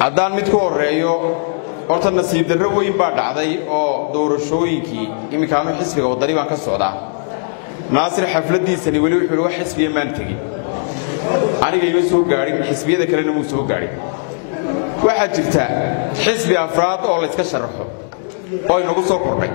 haddaan mid ku horreeyo horta nasiib darro weyn baa dhacday oo doorashooyinkii imminkaanu xisbiga waddani baan ka socdaa. Naasir xafladdiisani weli wuxuu wax xisbiya maan tegin aniga ima soo gaadhin xisbiyada kalena muu soo gaadhin. Waxaa jirta xisbi afraad oo layska sharaxo oo inagu soo kordhay.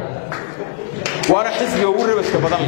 Waana xisbiga ugu rabaska badan.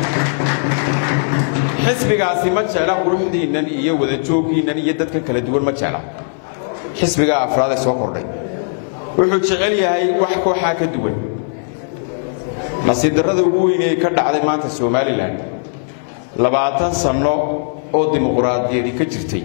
Leh xisbigaasi ma jecla quruxdiinnan iyo wadajooggiinnan iyo dadkan kala duwan ma jecla xisbigaa afraad ee soo kordhay. Wuxuu jecel yahay wax kooxaa ka duwan. Nasiib darrada ugu weynee ka dhacday maanta somalilan labaatan sanno oo dimuquraadiyadi ka jirtay.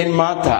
In maanta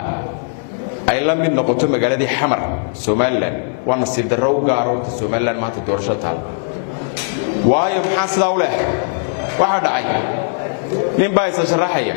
ay la mid noqoto magaaladii xamar somalilan waa nasiib darro u gaaro horta somalilan maanta doorasho taal. Waayo maxaa sidaa u leehay? Waxaa dhacay. Nin baa isa sharaxaya.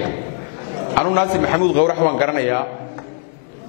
Anuu naasir maxamuud khawrax waan garanayaa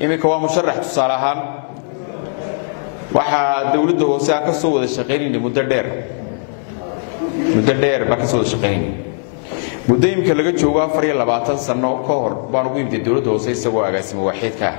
iminka waa musharax tusaale ahaan. Waxaa dowladda hoose aan ka soo wada shaqaynayna muddo dheer. Muddo dheer baan ka soo wada muddo imika laga joogo afar iyo labaatan sanno ka hor baan ugu imday dowladda hoose isagoo agaasimo waaxiidka ah.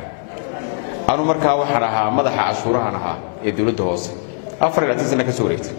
Anu markaa waxaan ahaa madaxa cashuurahan ahaa ee dowladda hoose. Afar iyo labaatan sanno ka soo wareegtay.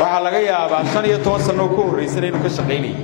Waxaa laga yaabaa shan iyo toban sanno ka horraysana inuu ka shaqaynayay.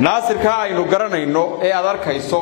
Naasirkaa aynu garanayno ee aad arkayso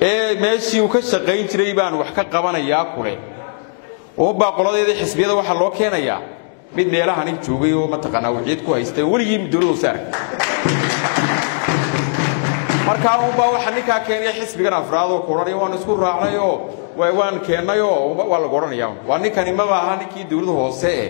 ee meeshii uu ka shaqayn jiray baan wax ka qabanayaa kule uunbaa qoladeeda xisbiyada waxaa loo keenayaa. Mid meelahanin joogay oo mataqaanaa wiciid ku haysta oo weligii hoose arag markaa uunbaa waxa ninkaa keenaya xisbigan afraad oo kuranaya waan isku raacnay oo waan keennay oo waa lagu odhanaya waa ninkani maba aha ninkii dowladda hoose ee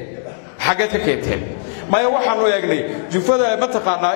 xaggeed ka keenteen maya waxaanu eegnay jufada mataqaanaa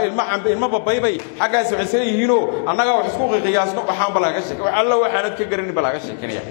ilma babaybay xaggaas waxaysan yihiinoo annagaa wax isku qiyaasno waxaanba laga sheekay alla waxaanad ka garanin ba laga sheekanaya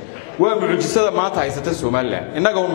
waa mucjisada maanta haysata somalilan innaga un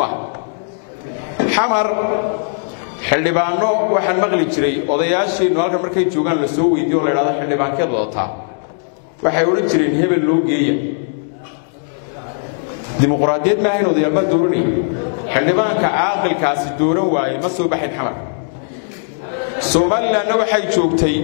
xamar xildhibaano waxaan maqli jiray. Odayaasheennu halkan markay joogaan la soo weydiyo o la idhahdo xildhibaankeed wadataa waxay odhan jireen hebel loo geeya. Dimuquraadiyad maahayn odayaal baa dooranaya xildhibaanka caaqilkaasi dooran waaye ma soo baxayn xamar somalilanna waxay joogtay.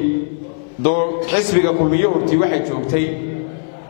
Xisbiga kulmiyo hortii waxay joogtay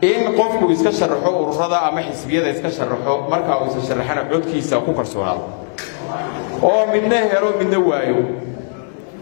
in qofku iska sharaxo ururada ama xisbiyada iska sharaxo markaa uu isa sharaxana codkiisa ku kalsoonaado oo midna helo midna waayo.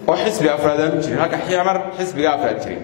Oo xisbi afraad aanu jirin halka xamar xisbiga afraad jirin.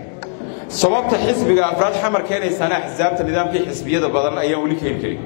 Sababta xisbiga afraad xamar keenaysaana axsaabta nidaamkii xisbiyada badan ayaan weli keeni karin.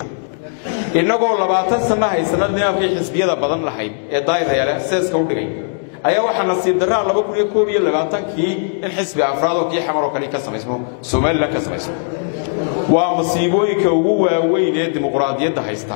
Innagoo labaatan sanno haysana nidaamkii xisbiyada badan lahayd ee daayirayaale seeska u dhigay ayaa waxaa nasiib darraa laba kun iyo koob iyo labaatankii in xisbi afraad oo kii xamar oo kale ka samaysmo somalilan ka samaysmo waa masiibooyinka ugu waaweyn ee dimuquraadiyadda haysta.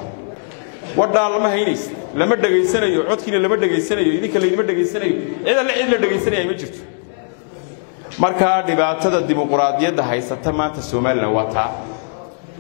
Wadhaa lama haynaysa lama dhegaysanayo codkiina lama dhegaysanayo idinka laydima dhegaysanayo cid alle cid la dhegaysanaya ma jirto. Markaa dhibaatada dimuquraadiyadda haysata maanta somalilan waa taa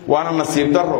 waana nasiib daro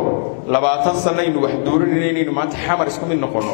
labaatan sanno aynu wax dooranayna inaynu maanta xamar isku mid noqonno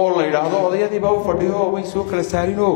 oo la yidhaahdo odayadiibaa u fadhiyo way soo kala saarinoo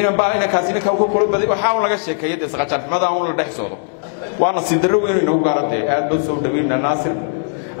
inanbaa inankaas inanka uga qolo baday waxaa un laga sheekeeya dee saqajaanxumada un la dhex soodo waa nasiib darro weyn inagu gaara dee aad baa soo dhaweynna naasir.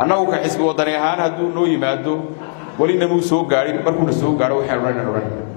Annagu ka xisbi wadani ahaan hadduu noo yimaado weli namuu soo gaadhin markuuna soo gaadho waxaan odhan odhan